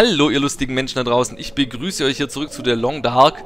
Hallo ihr lustigen Menschen da draußen, ich begrüße euch hier zurück zu der Long Dark.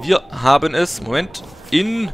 Wir haben es, Moment, in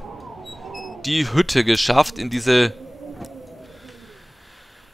die Hütte geschafft, in diese...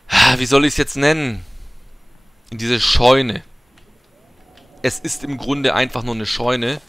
Ah, wie soll ich es jetzt nennen? In diese Scheune. Es ist im Grunde einfach nur eine Scheune.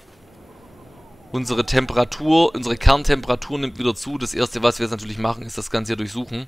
Unsere Temperatur, unsere Kerntemperatur nimmt wieder zu. Das erste, was wir jetzt natürlich machen, ist das Ganze hier durchsuchen.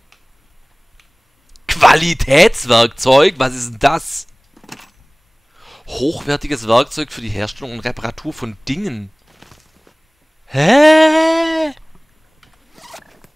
Qualitätswerkzeug? Was ist denn das? Hochwertiges Werkzeug für die Herstellung und Reparatur von Dingen. Hä?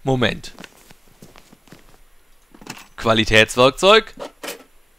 Moment. Qualitätswerkzeug?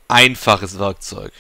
Einfaches Werkzeug.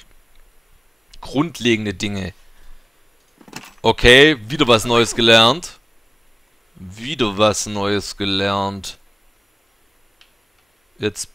Grundlegende Dinge. Okay, wieder was Neues gelernt. Wieder was Neues gelernt. Jetzt...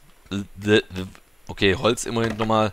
Okay, Holz immerhin nochmal.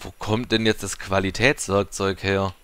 Wo kommt denn jetzt das Qualitätswerkzeug her?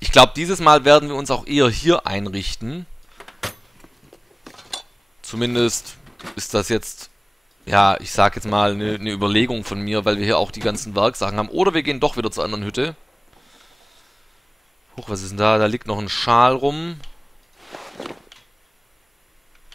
Ich glaube, dieses Mal werden wir uns auch eher hier einrichten. Zumindest ist das jetzt, ja, ich sag jetzt mal, eine, eine Überlegung von mir, weil wir hier auch die ganzen Werksachen haben. Oder wir gehen doch wieder zur anderen Hütte. Huch, was ist denn da? Da liegt noch ein Schal rum.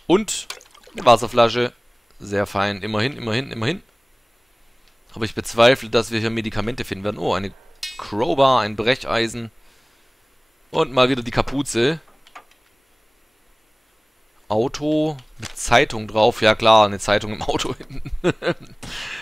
Und eine Wasserflasche. Sehr fein. Immerhin, immerhin, immerhin. Aber ich bezweifle, dass wir hier Medikamente finden werden. Oh, eine Crowbar, ein Brecheisen. Und mal wieder die Kapuze. Auto mit Zeitung drauf. Ja klar, eine Zeitung im Auto hinten.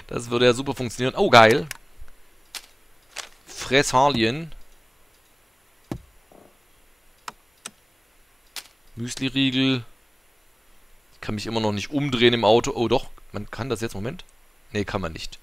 das würde ja super funktionieren. Oh, geil. Fresshalien. Müsli-Riegel. Ich kann mich immer noch nicht umdrehen im Auto. Oh doch, man kann das jetzt. Moment. Nee, kann man nicht.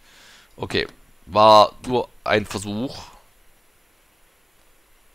Okay, war nur ein Versuch.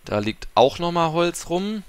Da liegt auch nochmal Holz rum.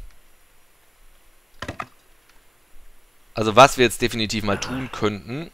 Also was wir jetzt definitiv mal tun könnten,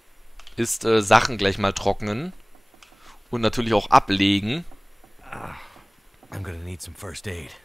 ist äh, Sachen gleich mal trocknen. Und natürlich auch ablegen.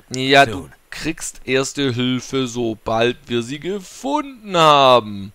Ja, du kriegst erste Hilfe, sobald wir sie gefunden haben.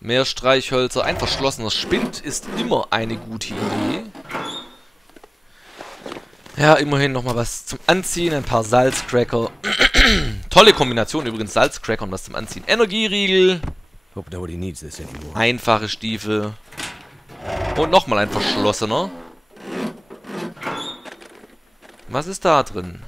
Mehr Streichhölzer. Ein verschlossener Spind ist immer eine gute Idee. Ja, immerhin nochmal was zum Anziehen. Ein paar Salzcracker. Tolle Kombination übrigens. Salzcracker und was zum Anziehen. Energieriegel. Einfache Stiefel. Und nochmal ein verschlossener. Was ist da drin?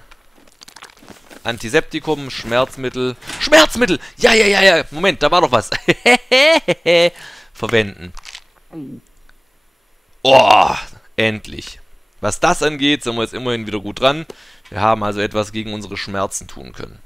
Antiseptikum, Schmerzmittel. Schmerzmittel! Ja, ja, ja, ja. Moment, da war doch was. Verwenden. Oh, endlich. Was das angeht, sind wir jetzt immerhin wieder gut dran. Wir haben also etwas gegen unsere Schmerzen tun können.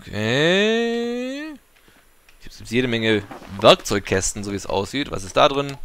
Okay. Hier gibt jede Menge Werkzeugkästen, so wie es aussieht. Was ist da drin?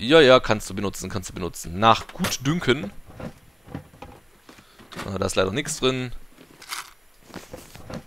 Ja, ja, kannst du benutzen, kannst du benutzen. Nach Gutdünken. Ah, da ist leider nichts drin.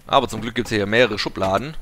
Aber zum Glück gibt es hier mehrere Schubladen.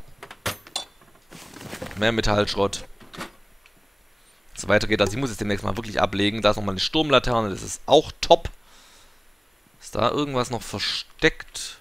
Mehr Metallschrott. So weiter geht. Also ich muss jetzt demnächst mal wirklich ablegen. Da ist nochmal eine Sturmlaterne. Das ist auch top. Ist da irgendwas noch versteckt?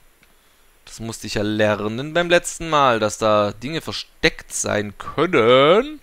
Das musste ich ja lernen beim letzten Mal, dass da Dinge versteckt sein können.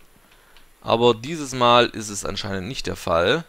Aber dieses Mal ist es anscheinend nicht der Fall.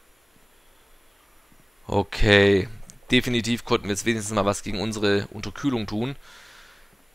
Okay definitiv konnten wir jetzt wenigstens mal was gegen unsere Unterkühlung tun.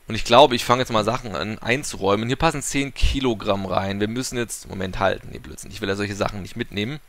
Und ich glaube, ich fange jetzt mal Sachen an einzuräumen. Hier passen 10 Kilogramm rein. Wir müssen jetzt... Moment, halten. Nee, Blödsinn. Ich will ja solche Sachen nicht mitnehmen.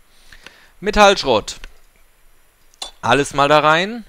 Metallschrott. Alles mal da rein.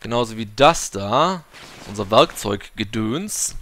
Genauso wie das da. Unser Werkzeuggedöns.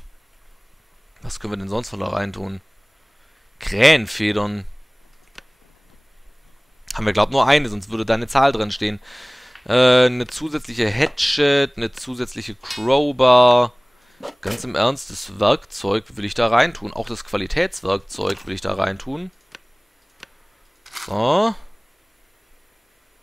Was können wir denn sonst noch da rein tun? Krähenfedern. Haben wir, glaube ich, nur eine, sonst würde da eine Zahl drin stehen. Äh, eine zusätzliche Hatchet, eine zusätzliche Crowbar. Ganz im Ernst, das Werkzeug will ich da reintun. Auch das Qualitätswerkzeug will ich da reintun. So.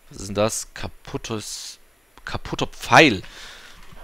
Was ist denn das? Kaputtes, kaputter Pfeil.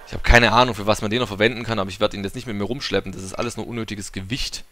Ich habe keine Ahnung, für was man den noch verwenden kann, aber ich werde ihn jetzt nicht mit mir rumschleppen. Das ist alles nur unnötiges Gewicht.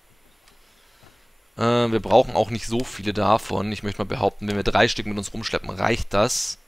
Äh, wir brauchen auch nicht so viele davon. Ich möchte mal behaupten, wenn wir drei Stück mit uns rumschleppen, reicht das.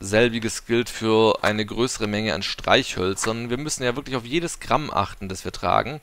Selbiges gilt für eine größere Menge an Streichhölzern. Wir müssen ja wirklich auf jedes Gramm achten, das wir tragen.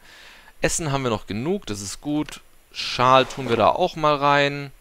Essen haben wir noch genug, das ist gut. Schal tun wir da auch mal rein.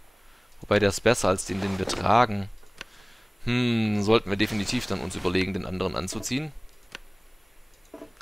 Wobei der ist besser als den, den wir tragen. Hm, sollten wir definitiv dann uns überlegen, den anderen anzuziehen.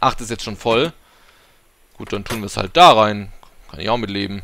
Ach, das ist jetzt schon voll. Gut, dann tun wir es halt da rein. Kann ich auch mitleben.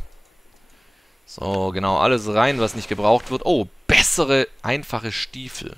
So, genau, alles rein, was nicht gebraucht wird. Oh, bessere, einfache Stiefel.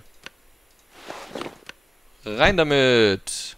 Rein damit.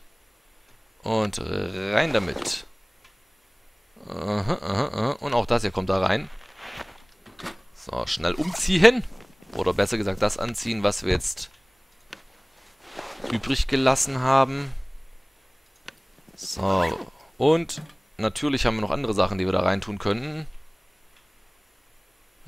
Und rein damit. Aha, aha, aha. Und auch das hier kommt da rein. So, schnell umziehen. Oder besser gesagt, das anziehen, was wir jetzt übrig gelassen haben. So. Und natürlich haben wir noch andere Sachen, die wir da reintun könnten.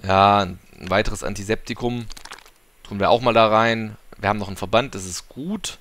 Ja, ein weiteres Antiseptikum tun wir auch mal da rein. Wir haben noch einen Verband, das ist gut.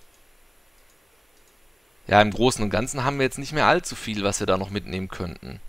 Ja, im Großen und Ganzen haben wir jetzt nicht mehr allzu viel, was wir da noch mitnehmen könnten.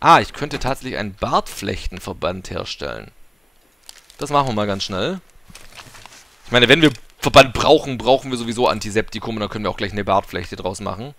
Ah, ich könnte tatsächlich einen Bartflechtenverband herstellen. Das machen wir mal ganz schnell. Ich meine, wenn wir Verband brauchen, brauchen wir sowieso Antiseptikum und dann können wir auch gleich eine Bartflechte draus machen.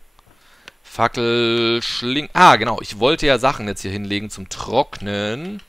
Fackel, Schling... Ah, genau. Ich wollte ja Sachen jetzt hier hinlegen zum Trocknen.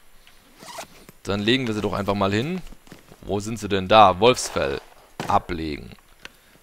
Dann legen wir sie doch einfach mal hin. Wo sind sie denn da? Wolfsfell. Ablegen.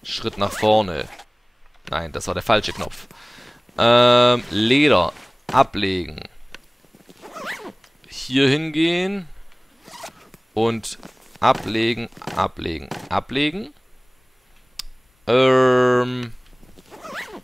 Schritt nach vorne. Nein, das war der falsche Knopf. Ähm, Leder. Ablegen. Hier hingehen. Und ablegen, ablegen, ablegen. Ähm,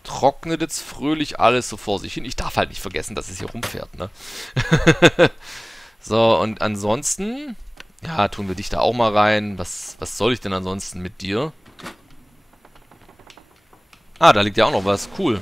trocknet jetzt fröhlich alles so vor sich hin. Ich darf halt nicht vergessen, dass es hier rumfährt, ne? so, und ansonsten, ja, tun wir dich da auch mal rein. Was, was soll ich denn ansonsten mit dir? Ah, da liegt ja auch noch was. Cool.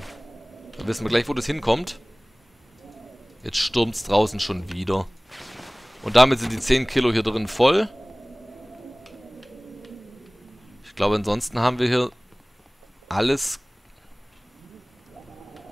Dann wissen wir gleich, wo das hinkommt. Jetzt stürmt es draußen schon wieder. Und damit sind die 10 Kilo hier drin voll. Ich glaube, ansonsten haben wir hier alles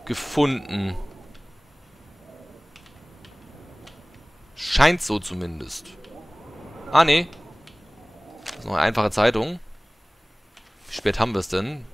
gefunden. Scheint so zumindest. Ah, nee. Das ist noch eine einfache Zeitung. Wie spät haben wir es denn?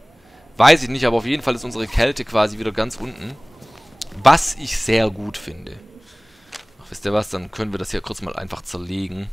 Weiß ich nicht, aber auf jeden Fall ist unsere Kälte quasi wieder ganz unten. Was ich sehr gut finde. Ach, wisst ihr was? Dann können wir das hier kurz mal einfach zerlegen.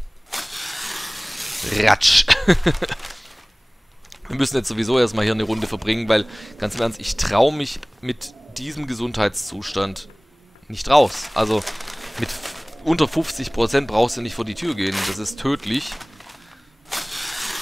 Ratsch. wir müssen jetzt sowieso erstmal hier eine Runde verbringen, weil, ganz im Ernst, ich traue mich mit diesem Gesundheitszustand nicht raus. Also, mit unter 50% brauchst du nicht vor die Tür gehen. Das ist tödlich.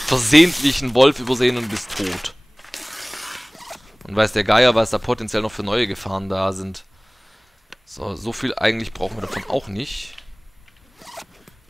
Versehentlich einen Wolf übersehen und bist tot. Und weiß der Geier, was da potenziell noch für neue Gefahren da sind. So, so viel eigentlich brauchen wir davon auch nicht.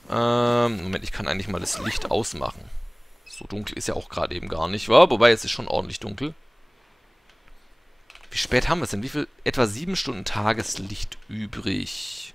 Ähm, Moment, ich kann eigentlich mal das Licht ausmachen. So dunkel ist ja auch gerade eben gar nicht, wa? Wobei, es ist schon ordentlich dunkel. Wie spät haben wir es denn? Wie viel? Etwa sieben Stunden Tageslicht übrig.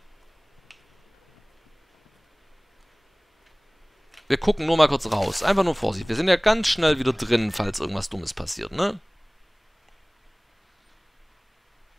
Wir gucken nur mal kurz raus. Einfach nur Vorsicht. Wir sind ja ganz schnell wieder drin, falls irgendwas Dummes passiert, ne?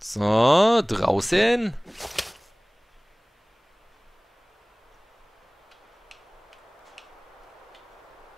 So, draußen.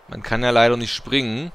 Man kann ja leider nicht springen.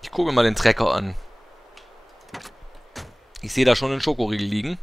Ich gucke mir mal den Trecker an. Ich sehe da schon einen Schokoriegel liegen.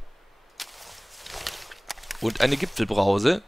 Und eine Gipfelbrause.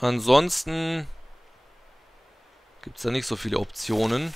Ansonsten Gibt es da nicht so viele Optionen.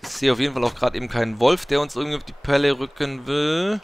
Ich sehe auf jeden Fall auch gerade eben keinen Wolf, der uns irgendwie auf die Pelle rücken will.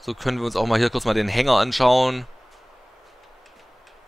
So können wir uns auch mal hier kurz mal den Hänger anschauen.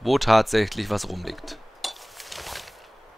Wo tatsächlich was rumliegt.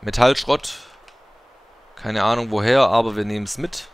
Metallschrott. Keine Ahnung woher, aber wir nehmen es mit.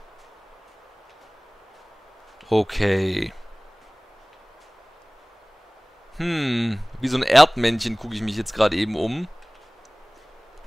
Okay. Hm, wie so ein Erdmännchen gucke ich mich jetzt gerade eben um.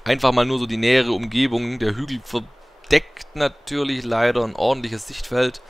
Einfach mal nur so die nähere Umgebung. Der Hügel verdeckt natürlich leider ein ordentliches Sichtfeld.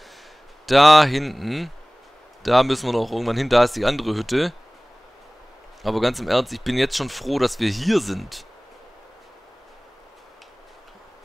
Da hinten, da müssen wir noch irgendwann hin. Da ist die andere Hütte. Aber ganz im Ernst, ich bin jetzt schon froh, dass wir hier sind.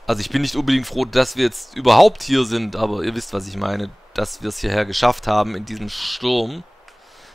Also ich bin nicht unbedingt froh, dass wir jetzt überhaupt hier sind, aber ihr wisst, was ich meine. Dass wir es hierher geschafft haben in diesem Sturm.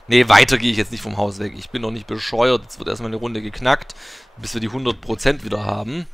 Nee, weiter gehe ich jetzt nicht vom Haus weg. Ich bin noch nicht bescheuert. Jetzt wird erstmal eine Runde geknackt, bis wir die 100% wieder haben.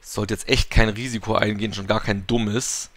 Sollte jetzt echt kein Risiko eingehen, schon gar kein dummes.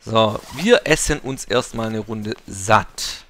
So, wir essen uns erstmal eine Runde satt.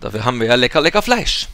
Dafür haben wir ja lecker, lecker Fleisch.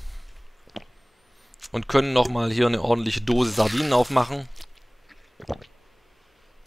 Und können nochmal hier eine ordentliche Dose Sardinen aufmachen.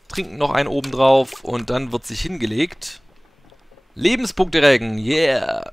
Trinken noch einen oben drauf und dann wird sich hingelegt. Lebenspunkte reggen, yeah!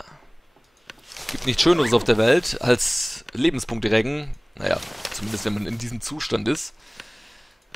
Gibt nichts Schöneres auf der Welt als Lebenspunkte reggen. Naja, zumindest wenn man in diesem Zustand ist.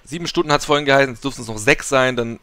Sieben Stunden hat es vorhin geheißen, jetzt dürften es noch sechs sein, dann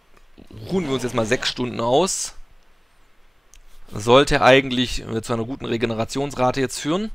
ruhen wir uns jetzt mal sechs Stunden aus. sollte eigentlich zu einer guten Regenerationsrate jetzt führen.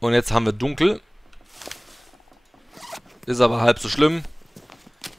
Und jetzt haben wir dunkel. Ist aber halb so schlimm.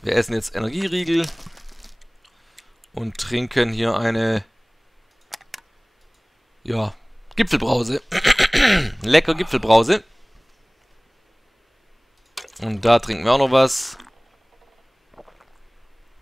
Wir essen jetzt Energieriegel. Und trinken hier eine... Ja, Gipfelbrause. Lecker Gipfelbrause. Und da trinken wir auch noch was.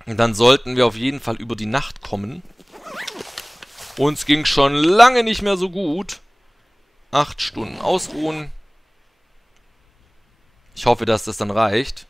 Und dann sollten wir auf jeden Fall über die Nacht kommen. Uns ging schon lange nicht mehr so gut. Acht Stunden ausruhen. Ich hoffe, dass das dann reicht.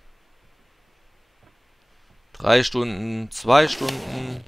Drei Stunden, zwei Stunden.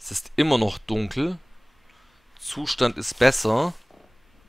Es ist immer noch dunkel. Zustand ist besser.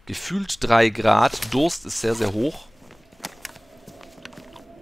Gefühlt 3 Grad. Durst ist sehr, sehr hoch.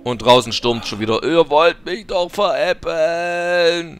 Und draußen stürmt schon wieder. Ihr wollt mich doch veräppeln.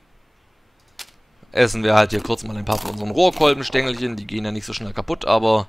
Essen wir halt hier kurz mal ein paar von unseren Rohrkolbenstängelchen. Die gehen ja nicht so schnell kaputt, aber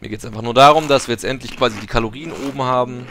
mir geht es einfach nur darum, dass wir jetzt endlich quasi die Kalorien oben haben.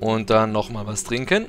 Und dann nochmal was trinken.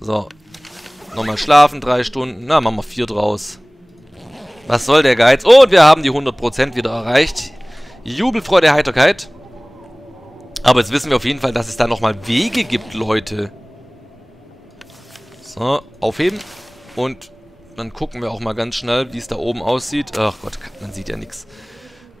So. Nochmal schlafen, drei Stunden. Na, machen wir vier draus. Was soll der Geiz? Oh, und wir haben die 100% wieder erreicht. Jubelfreude, Heiterkeit. Aber jetzt wissen wir auf jeden Fall, dass es da nochmal Wege gibt, Leute. So, aufheben. Und dann gucken wir auch mal ganz schnell, wie es da oben aussieht. Ach Gott, man sieht ja nichts.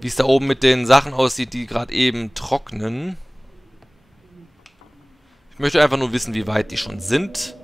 Wie es da oben mit den Sachen aussieht, die gerade eben trocknen. Ich möchte einfach nur wissen, wie weit die schon sind.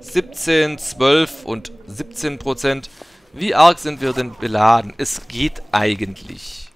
17, 12 und 17 Prozent. Wie arg sind wir denn beladen? Es geht eigentlich.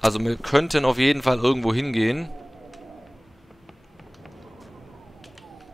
Also wir könnten auf jeden Fall irgendwo hingehen.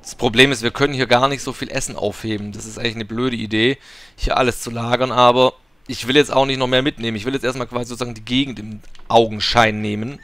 Das Problem ist, wir können hier gar nicht so viel Essen aufheben. Das ist eigentlich eine blöde Idee, hier alles zu lagern, aber ich will jetzt auch nicht noch mehr mitnehmen. Ich will jetzt erstmal quasi sozusagen die Gegend im Augenschein nehmen.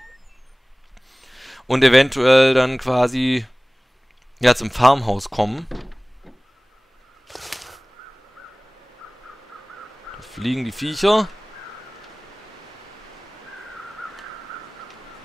Und eventuell dann quasi ja zum Farmhaus kommen. Da fliegen die Viecher.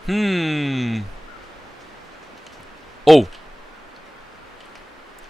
Hm. Oh.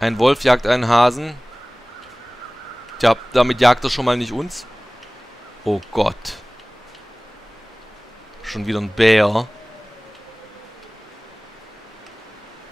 Ein Wolf jagt einen Hasen. Tja, damit jagt er schon mal nicht uns. Oh Gott. Schon wieder ein Bär.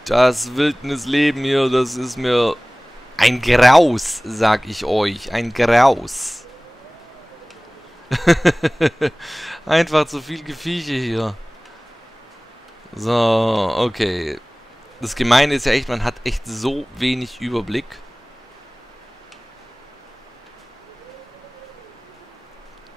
Das Wildnisleben hier, das ist mir ein Graus, sag ich euch. Ein Graus. Einfach zu viel Gevieche hier. So, okay das Gemeine ist ja echt, man hat echt so wenig Überblick.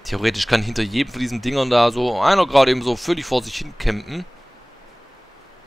Theoretisch kann hinter jedem von diesen Dingern da so einer gerade eben so völlig vor sich hin campen.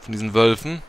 Von diesen Wölfen.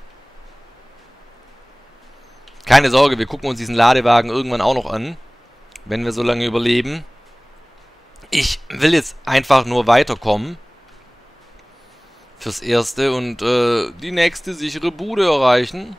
Keine Sorge, wir gucken uns diesen Ladewagen irgendwann auch noch an. Wenn wir so lange überleben. Ich will jetzt einfach nur weiterkommen fürs Erste und äh, die nächste sichere Bude erreichen.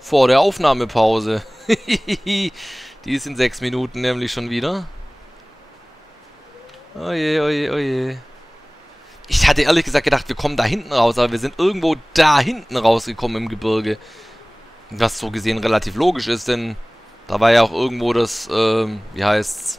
Vor der Aufnahmepause. die ist in sechs Minuten nämlich schon wieder. Oje, oje, oje. Ich hatte ehrlich gesagt gedacht, wir kommen da hinten raus, aber wir sind irgendwo da hinten rausgekommen im Gebirge. Was so gesehen relativ logisch ist, denn da war ja auch irgendwo das, ähm, wie heißt's?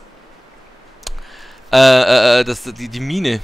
Äh, äh, äh das, die, die Mine.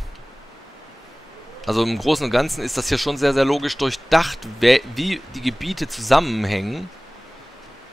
Also im Großen und Ganzen ist das hier schon sehr, sehr logisch durchdacht, wie die Gebiete zusammenhängen.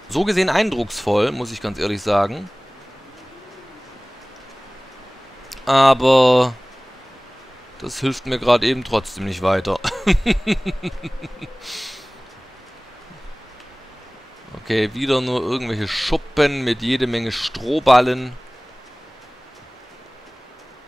So gesehen eindrucksvoll, muss ich ganz ehrlich sagen. Aber das hilft mir gerade eben trotzdem nicht weiter. okay, wieder nur irgendwelche Schuppen mit jede Menge Strohballen.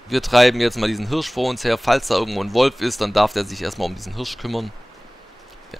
Wir treiben jetzt mal diesen Hirsch vor uns her. Falls da irgendwo ein Wolf ist, dann darf der sich erstmal um diesen Hirsch kümmern.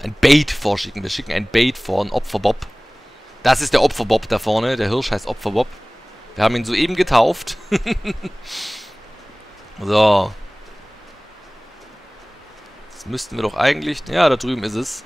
Ein Bait vorschicken. Wir schicken ein Bait vor, ein Opferbob. Das ist der Opferbob da vorne. Der Hirsch heißt Opferbob. Wir haben ihn soeben getauft. so. Das müssten wir doch eigentlich... Ja, da drüben ist es.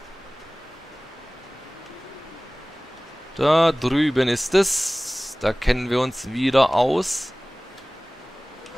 Da drüben ist es. Da kennen wir uns wieder aus.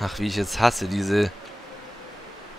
Ach, wie ich jetzt hasse, diese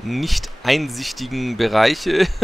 nicht einsichtigen Bereiche.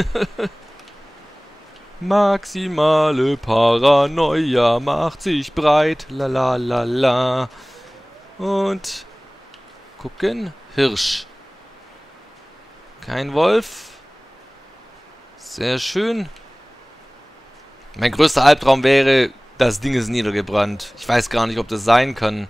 Maximale Paranoia macht sich breit. La la la la. Und gucken. Hirsch. Kein Wolf. Sehr schön. Mein größter Albtraum wäre, das Ding ist niedergebrannt. Ich weiß gar nicht, ob das sein kann.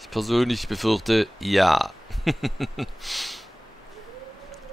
Ich persönlich befürchte, ja.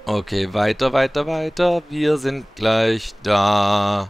okay, weiter, weiter, weiter. Wir sind gleich da.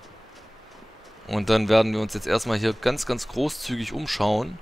Und dann werden wir uns jetzt erstmal hier ganz, ganz großzügig umschauen.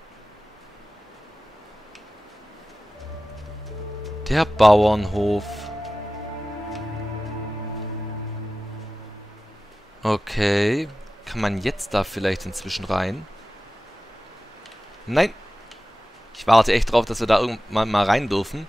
Der Bauernhof. Okay. Kann man jetzt da vielleicht inzwischen rein? Nein. Ich warte echt drauf, dass wir da irgendwann mal rein dürfen.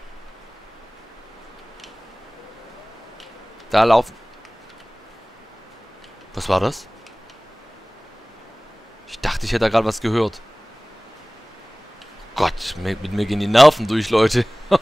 Da laufen... Was war das? Ich dachte, ich hätte da gerade was gehört. Gott, mit, mit, mir gehen die Nerven durch, Leute.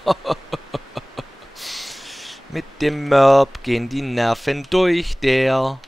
mit dem Mörb gehen die Nerven durch, der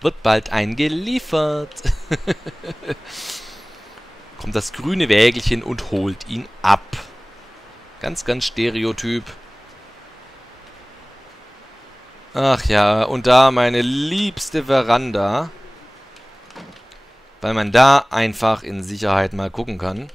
wird bald eingeliefert. kommt das grüne Wägelchen und holt ihn ab. Ganz, ganz stereotyp. Ach ja, und da meine liebste Veranda. Weil man da einfach in Sicherheit mal gucken kann.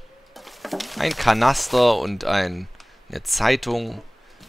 Ein Kanaster und ein, eine Zeitung.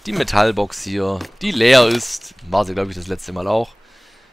Die Metallbox hier, die leer ist. War sie, glaube ich, das letzte Mal auch.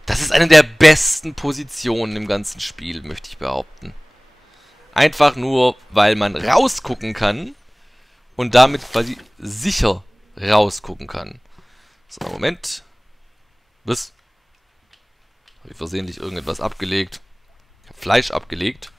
Das ist eine der besten Positionen im ganzen Spiel, möchte ich behaupten. Einfach nur, weil man rausgucken kann und damit quasi sicher rausgucken kann. So, Moment. Was? Habe ich versehentlich irgendetwas abgelegt? Ich habe Fleisch abgelegt.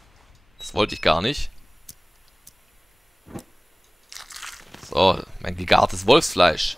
Das wollte ich gar nicht. So, mein gegartes Wolfsfleisch.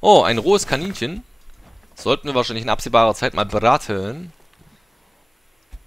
Oh, ein rohes Kaninchen. Sollten wir wahrscheinlich in absehbarer Zeit mal braten.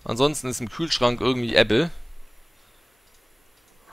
Ansonsten ist im Kühlschrank irgendwie Ebbe.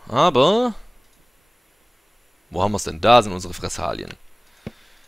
Aber... Wo haben wir es denn? Da sind unsere Fressalien.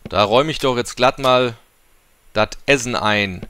Da räume ich doch jetzt glatt mal das Essen ein.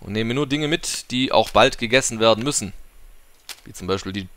Und nehme nur Dinge mit, die auch bald gegessen werden müssen. Wie zum Beispiel die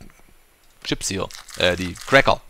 Chips hier. Äh, die Cracker.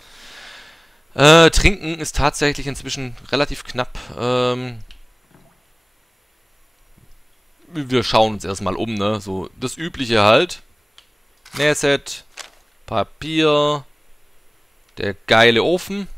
Äh, Trinken ist tatsächlich inzwischen relativ knapp. Ähm, wir schauen uns erstmal um, ne? So, das Übliche halt. Nähset, Papier, der geile Ofen.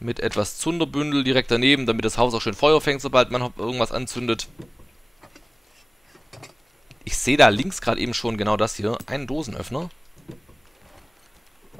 Mit etwas Zunderbündel direkt daneben, damit das Haus auch schön Feuer fängt, sobald man irgendwas anzündet. Ich sehe da links gerade eben schon genau das hier. Einen Dosenöffner.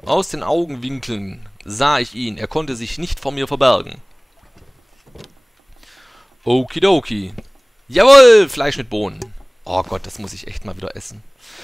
Aus den Augenwinkeln sah ich ihn. Er konnte sich nicht vor mir verbergen. Okidoki. Jawohl, Fleisch mit Bohnen. Oh Gott, das muss ich echt mal wieder essen.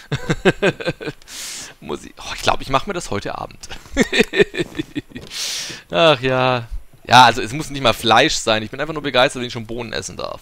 muss ich. Oh, ich glaube, ich mache mir das heute Abend. Ach ja. Ja, also es muss nicht mal Fleisch sein. Ich bin einfach nur begeistert, wenn ich schon Bohnen essen darf.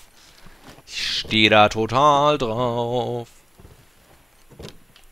Ich stehe da total drauf.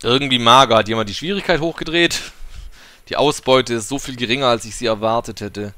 Irgendwie mager. Hat jemand die Schwierigkeit hochgedreht? Die Ausbeute ist so viel geringer, als ich sie erwartet hätte.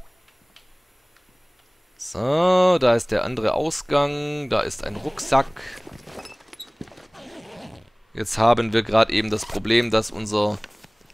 So, da ist der andere Ausgang. Da ist ein Rucksack. Jetzt haben wir gerade eben das Problem, dass unser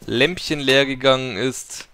Lämpchen leer gegangen ist.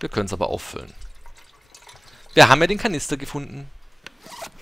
Wir können es aber auffüllen. Wir haben ja den Kanister gefunden.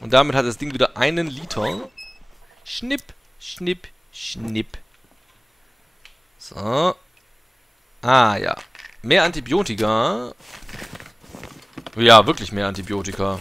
Und damit hat das Ding wieder einen Liter. Schnipp, schnipp, schnipp. So. Ah, ja. Mehr Antibiotika. Ja, wirklich mehr Antibiotika.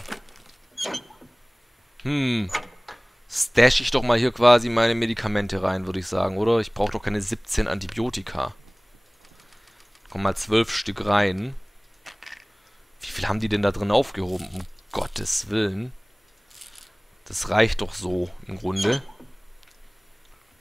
Hm. Stash ich doch mal hier quasi meine Medikamente rein, würde ich sagen, oder? Ich brauche doch keine 17 Antibiotika. kommen mal zwölf Stück rein. Wie viel haben die denn da drin aufgehoben? Um Gottes Willen. Das reicht doch so im Grunde.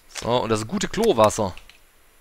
So, und das ist gute Klowasser.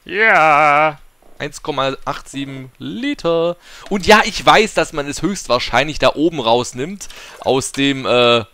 Ja. 1,87 Liter. Und ja, ich weiß, dass man es höchstwahrscheinlich da oben rausnimmt. Aus dem, äh,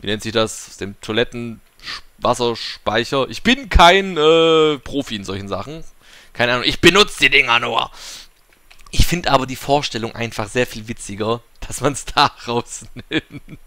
wie nennt sich das? Aus dem Toilettenwasserspeicher. Ich bin kein, äh, Profi in solchen Sachen. Keine Ahnung, ich benutze die Dinger nur. Ich finde aber die Vorstellung einfach sehr viel witziger, dass man es da rausnimmt.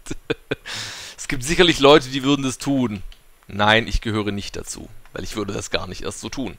es gibt sicherlich Leute, die würden das tun. Nein, ich gehöre nicht dazu, weil ich würde das gar nicht erst so tun.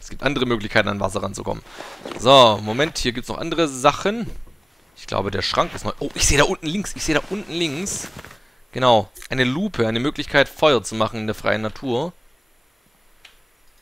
Es gibt andere Möglichkeiten, an Wasser ranzukommen. So, Moment, hier gibt es noch andere Sachen. Ich glaube, der Schrank ist neu. Oh, ich sehe da unten links, ich sehe da unten links. Genau, eine Lupe, eine Möglichkeit, Feuer zu machen in der freien Natur.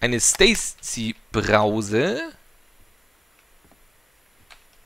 Eine Stacy-Brause.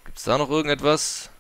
Gibt es da noch irgendetwas?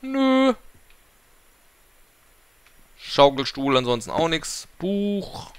Nö. Schaukelstuhl, ansonsten auch nichts. Buch.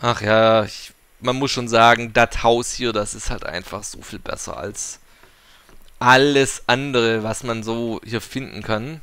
Ach ja, ich, man muss schon sagen, das Haus hier, das ist halt einfach so viel besser als alles andere, was man so hier finden kann.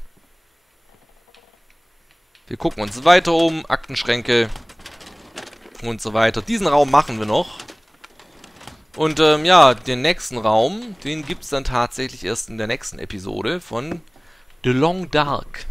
Wir gucken uns weiter um, Aktenschränke und so weiter. Diesen Raum machen wir noch. Und ähm, ja, den nächsten Raum, den gibt es dann tatsächlich erst in der nächsten Episode von The Long Dark.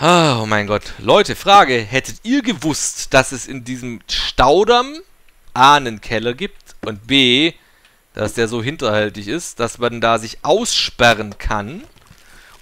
Oh mein Gott. Leute, Frage. Hättet ihr gewusst, dass es in diesem Staudamm A einen Keller gibt und B, dass der so hinterhältig ist, dass man da sich aussperren kann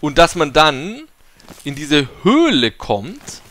und dass man dann in diese Höhle kommt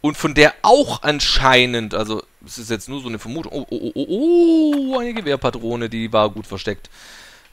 und von der auch anscheinend, also es ist jetzt nur so eine Vermutung, oh, oh, oh, oh, oh eine Gewehrpatrone, die war gut versteckt.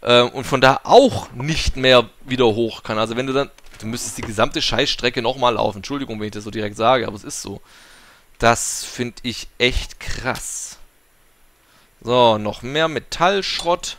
Äh, und von da auch nicht mehr wieder hoch kann. Also wenn du dann, du müsstest die gesamte Scheißstrecke nochmal laufen. Entschuldigung, wenn ich das so direkt sage, aber es ist so. Das finde ich echt krass. So, noch mehr Metallschrott.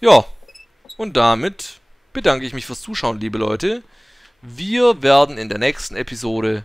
Ja, und damit bedanke ich mich fürs Zuschauen, liebe Leute. Wir werden in der nächsten Episode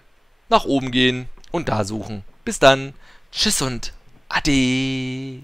nach oben gehen und da suchen. Bis dann. Tschüss und Ade.